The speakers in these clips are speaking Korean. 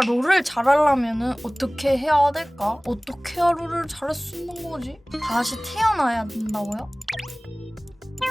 내가 롤을 잘하려면은 어떻게 해야 될까? 어떻게 해야 롤을 잘할 수 있는 거지? 다시 태어나야 된다고요?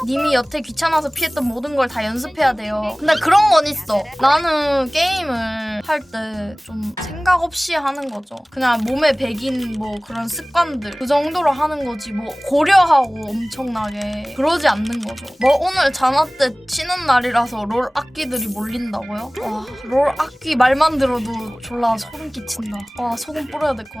님이 여태 귀찮아서 피했던 모든 걸 다 연습해야 돼요. 근데 그런 건 있어. 나는 게임을 할 때 좀 생각 없이 하는 거죠. 그냥 몸에 배긴 뭐 그런 습관들 그 정도로 하는 거지 뭐 고려하고 엄청나게 그러지 않는 거죠. 뭐 오늘 자나 때 쉬는 날이라서 롤 악기들이 몰린다고요? 와, 롤 악기 말만 들어도 졸라 소름 끼친다. 와 소금 뿌려야 될 것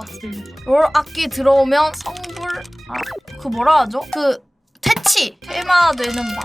같은데. 롤 악기 들어오면 성불 아 그 뭐라 하죠? 그 퇴치 퇴마되는 방.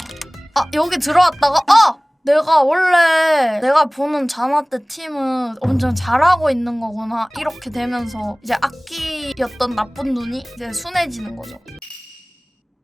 아 여기 들어왔다가 아 내가 원래 내가 보는 자나 때 팀은 엄청 잘하고 있는 거구나. 이렇게 되면서 이제 악기였던 나쁜 눈이 이제 순해지는 거죠.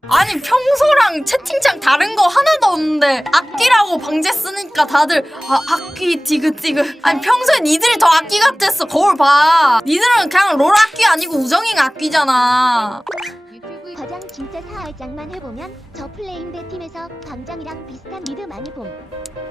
아니 평소랑 채팅창 다른 거 하나도 없는데 악기라고 방제 쓰니까 다들 아 악기 디귿디귿. 아니 평소에 니들이 더 악기 같았어. 거울 봐. 니들은 그냥 롤 악기 아니고 우정잉 악기잖아 사활장만 해보면 저 플레임대 팀에서 방장이랑 비슷한 미드 많이 봄.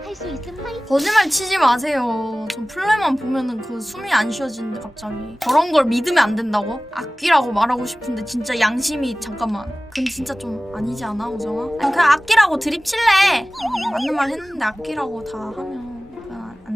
할 수 있음 화이팅. 거짓말 치지 마세요. 전 플레이만 보면은 그 숨이 안 쉬어지는데 갑자기 저런 걸 믿으면 안 된다고? 악기라고 말하고 싶은데 진짜 양심이 잠깐만. 그건 진짜 좀 아니지 않아 우정아? 아니 그냥 악기라고 드립 칠래. 어, 맞는 말 했는데 악기라고 다 하면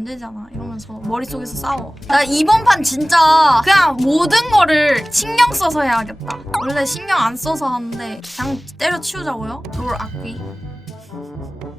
안 되잖아. 이러면서 머릿속에서 싸워. 나 이번 판 진짜 그냥 모든 거를 신경 써서 해야겠다. 원래 신경 안 써서 하는데 그냥 때려치우자고요. 롤 악기.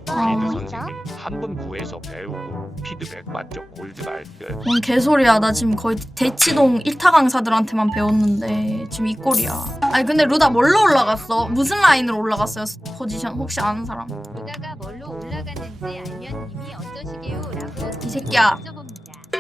아, 리드 뭐 선생님 한번 구해서 배우고 피드백 맞죠 골드 발끝 뭔 개소리야 나 지금 거의 대치동 1타 강사들한테만 배웠는데 지금 이 꼴이야 아니 근데 루다 뭘로 올라갔어? 무슨 라인으로 올라갔어요 포지션 혹시 아는 사람? 보다가 뭘로 올라가는지 알면 님이 어떠시게요? 새끼야.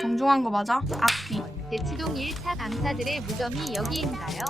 정중한 거 맞아? 악기 대치동 1차 강사들의 무덤이 여기인가요?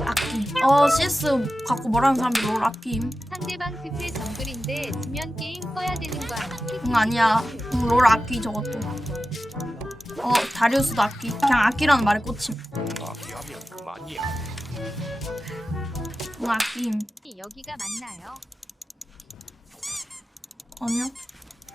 악기 어 CS 갖고 뭐라는 사람들 롤 악기임 상대방 특혜 정글인데 지면 게임 꺼야 되는 거 아니야? 응 아니야 응, 롤 악기 저것도 어 다리우스도 악기 그냥 악기라는 말에 꽂힘 아기하면 그만이야 응 악기임 여기가 맞나요? 아니야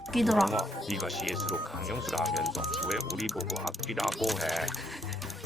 악기더라 어, 네가 CS로 강령수라면서 왜 우리 보고 악기라고 해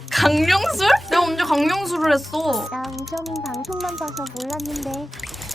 강령술? 내가 언제 강령술을 했어 나 우정인 방송만 봐서 몰랐는데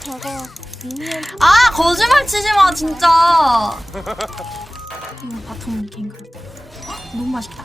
저거 미니언 아 거짓말 치지 마 진짜. 이거 바텀 갱글. 너무 맛있다.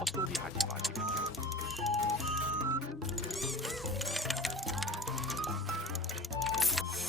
헛소리 하지 마시고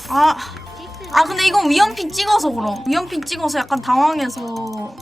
아, 아 근데 이건 위험핑 찍어서 그럼. 위험핑 찍어서 약간 당황해서.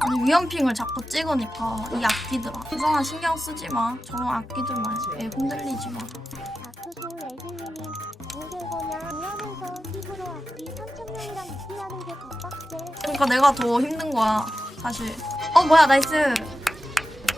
아니 위험핑을 자꾸 찍으니까 이 악기들아. 우성아 신경 쓰지 마. 저런 악기들만 애 흔들리지 마. 다크소울 에슬님이 뭐될 거냐 이러면서 힙으로 악기 3천명이랑 입기하는 게더 빡세. 그러니까 내가 더 힘든 거야 사실. 어 뭐야 나이스.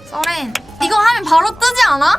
서렌. 이거 하면 바로 뜨지 않아?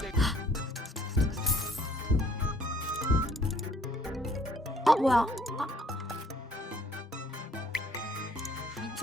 아 뭐야?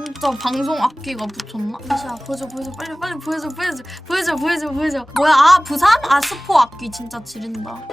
진짜 방송 악기가 붙였나? 다시야 보여줘 보여줘 빨리 빨리 보여줘 보여줘 보여줘 보여줘 보여줘 뭐야 아 부산? 아 스포 악기 진짜 지린다 아,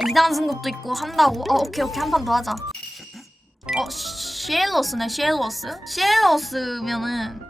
2단 승급도 있고 한다고? 어 오케이 오케이 한 판 더 하자 어 시엘로스네 시엘로스? 시엘로스면은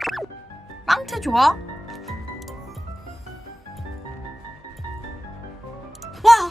빵태 좋아? 와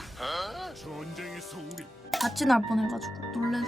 전쟁의 소울이 같이 날 뻔해가지고 놀래서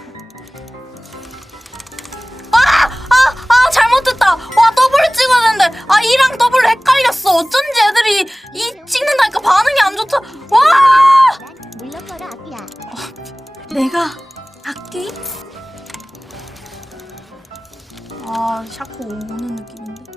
아! 아! 아! 잘못했다! 와 더블 찍었는데 아 이랑 더블 헷갈렸어 어쩐지 애들이 이 찍는다니까 반응이 안 좋다 와! 난 물러서라 악기야. 내가 악기? 아 샤코 오는 느낌인데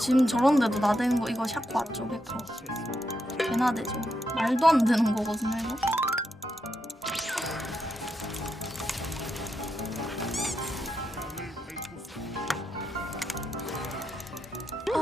지금 저런데도 나대는 거 이거 샤코 맞죠? 100% 개나대죠 말도 안 되는 거거든요 이거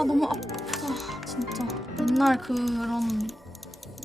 너무 아프다 진짜 옛날 그런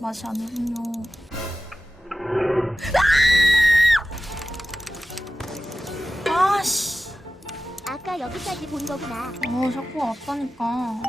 맛이 아니군요 아씨 아까 여기까지 본 거구나. 어 샤코가 왔다니까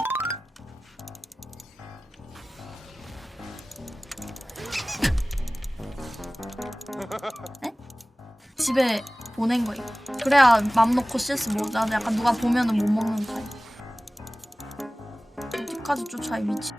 에? 집에 보낸 거야. 그래야 맘 놓고 CS 먹자. 약간 누가 보면은 못 먹는 타입. 어디까지 쫓아 이 미친.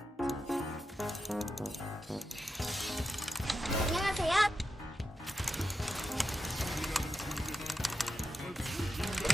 안녕하세요.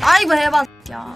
아이고 해봐 야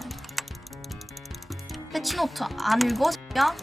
패치노트 안 읽어 야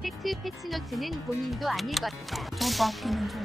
팩트 패치노트는 본인도 안 읽었다. 저도 아끼는 좀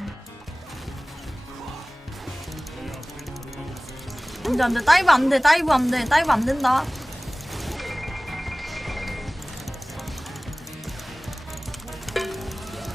안돼 안돼 다이브 안돼 다이브 안돼 다이브 안 된다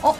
어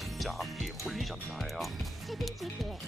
진짜 앞이 홀리셨나요? 채팅 칠게.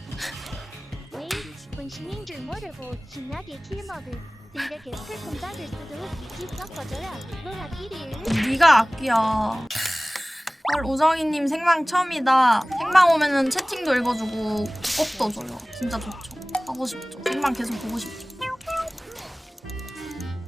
왜 본신인 줄 모르고 신나게 킬 먹을 수도. 네가 악기야. 헐 우정이님 생방 처음이다. 생방 오면은 채팅도 읽어주고 꼽도 줘요. 진짜 좋죠. 하고 싶죠. 생방 계속 보고 싶죠.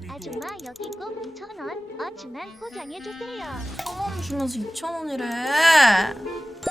아줌마 여기 꼭 2,000원 어중한 포장해주세요. 천 원 주면서 2천 원이래.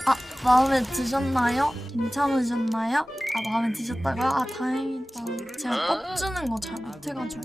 아 마음에 드셨나요? 괜찮으셨나요? 아 마음에 드셨다고요? 아 다행이다. 제가 꼽주는 거 잘 못해가지고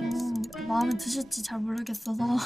마음에 드실지 잘 모르겠어서.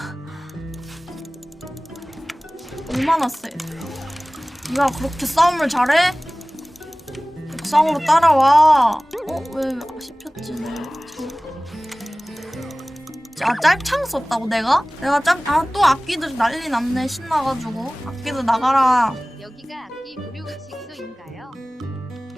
얼마나 세? 네가 그렇게 싸움을 잘해? 옥상으로 따라와. 어? 왜 씹혔지? 내아 짤창 썼다고 내가? 내가 짤 아또 악기들 난리 났네 신나가지고 악기들 나가라 여기가 악기 식소인가요?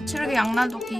치르기 양날도끼?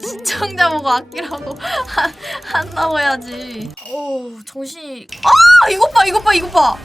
시청자 보고 아끼라고 한- 해야지 오 정신이 아 이것 봐 이것 봐 이것 봐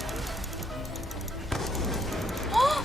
헉!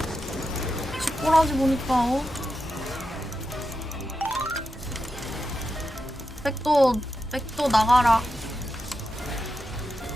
쥐꼬라지 보니까 어? 백도 백도 나가라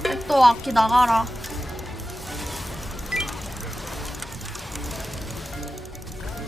백도 악기 나가라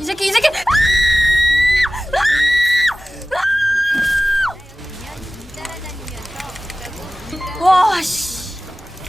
이 새끼 이 새끼 그냥 따라다니면서 없다고 와, 씨.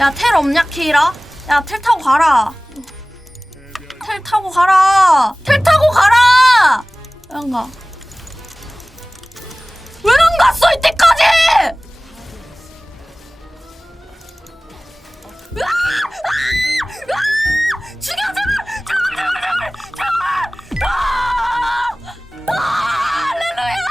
야, 텔 없냐, 케이라? 야, 텔 타고 가라. 텔 타고 가라. 텔 타고 가라! 왜안 가? 왜 안 갔어, 이때까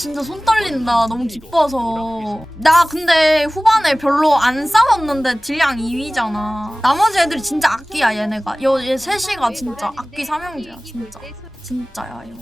진짜 손 떨린다. 너무 기뻐서. 나 근데 후반에 별로 안 싸웠는데 딜량 2위잖아. 나머지 애들이 진짜 악기야 얘네가. 여, 얘 셋이가 진짜 악기 삼형제야 진짜. 진짜야 이거.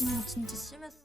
이거 진짜 심했어.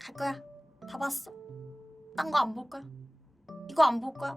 갈 거야. 다 봤어? 딴 거 안 볼 거야? 이거 안 볼 거야